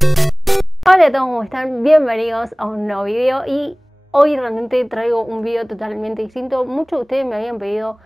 Hola a todos, ¿cómo están? Bienvenidos a un nuevo video y hoy realmente traigo un video totalmente distinto. Muchos de ustedes me habían pedido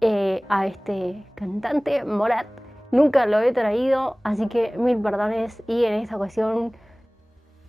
eh, a este cantante Morat. Nunca lo he traído, así que mil perdones y en esta ocasión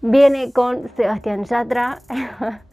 viene con Sebastián Yatra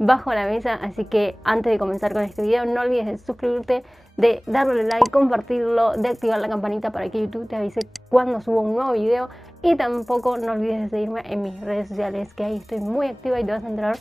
bajo la mesa. Así que antes de comenzar con este video no olvides de suscribirte, de darle like, compartirlo, de activar la campanita para que YouTube te avise cuando subo un nuevo video y tampoco no olvides de seguirme en mis redes sociales que ahí estoy muy activa y te vas a enterar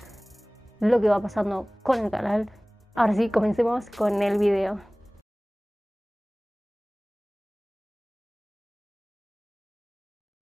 lo que va pasando con el canal. Ahora sí, comencemos con el video.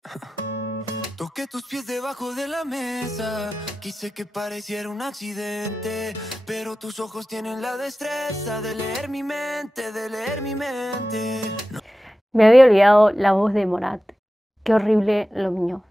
Toqué tus pies debajo de la mesa, quise que pareciera un accidente, pero tus ojos tienen la destreza de leer mi mente, de leer mi mente. No, Me había olvidado la voz de Morat. Qué horrible lo mío.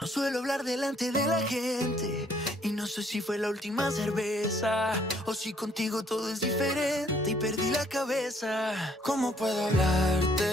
no suelo hablar delante de la gente, y no sé si fue la última cerveza, o si contigo todo es diferente y perdí la cabeza. ¿Cómo puedo hablarte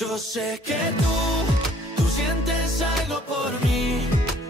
Yo sé que tú, tú sientes algo por mí.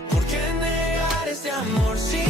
¿Por qué negar este amor si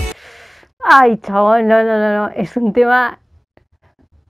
Ay, chabón, no, no, no, no. Es un tema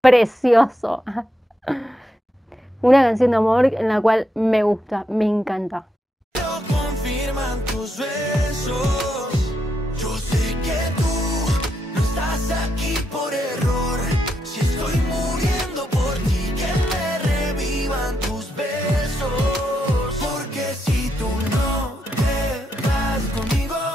precioso. Una canción de amor en la cual me gusta, me encanta. lo confirman tus besos?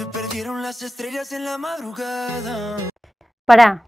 Se perdieron las estrellas en la madrugada. Pará,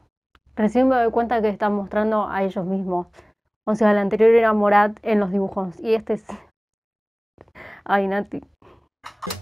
recién me doy cuenta que están mostrando a ellos mismos. O sea, el anterior era Morat en los dibujos y este es... Ay, Nati.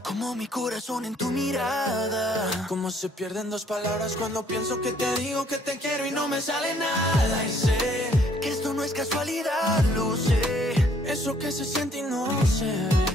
Como mi corazón en tu mirada. Como se pierden dos palabras cuando pienso que te digo que te quiero y no me sale nada. Y sé que esto no es casualidad, lo sé. Eso que se siente y no ve.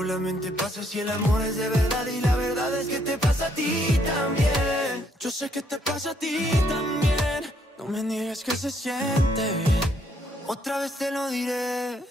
Solamente pasa si el amor es de verdad y la verdad es que te pasa a ti también. Yo sé que te pasa a ti también. No me niegues que se siente bien. Otra vez te lo diré.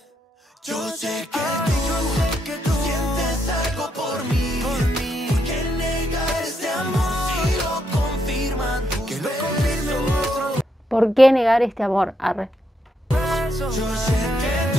Yo sé que tú, yo sé que tú sientes algo por mí. Por mí. ¿Por qué negar este amor si lo confirman tus que lo besos? ¿Por qué negar este amor? Arre. Yo sé que tú,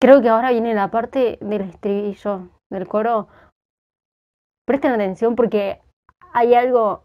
Creo que ahora viene la parte del estribillo, del coro. Presten atención porque hay algo...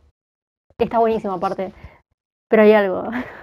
Está buenísimo aparte, pero hay algo.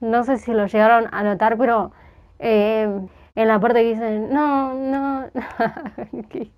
No sé si lo llegaron a notar, pero eh, en la parte que dicen, no, no.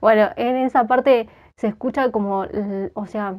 bueno, en esa parte se escucha como, o sea,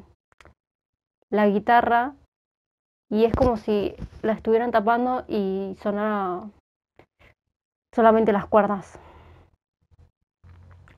la guitarra y es como si la estuvieran tapando y sonara solamente las cuerdas.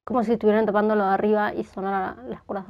Como si estuvieran tapando lo de arriba y sonara las cuerdas.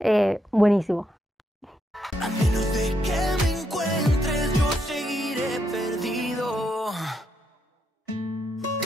Eh, buenísimo.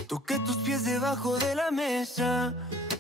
Toqué tus pies debajo de la mesa.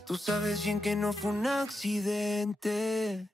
Tú sabes bien que no fue un accidente.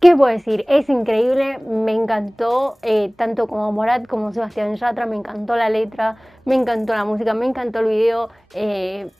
¿Qué puedo decir? Es increíble, me encantó, eh, tanto como Morat como Sebastián Yatra, me encantó la letra, me encantó la música, me encantó el video. eh,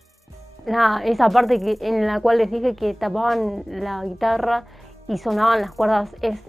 esa parte que, en la cual les dije que tapaban la guitarra y sonaban las cuerdas es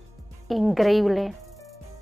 increíble.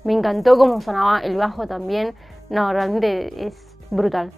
Me encantó cómo sonaba el bajo también. No, realmente es brutal.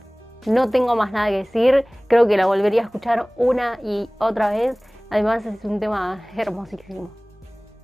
No tengo más nada que decir. Creo que la volvería a escuchar una y otra vez. Además es un tema hermosísimo.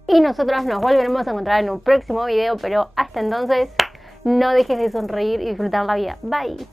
Y nosotros nos volveremos a encontrar en un próximo video, pero hasta entonces no dejes de sonreír y disfrutar la vida. Bye.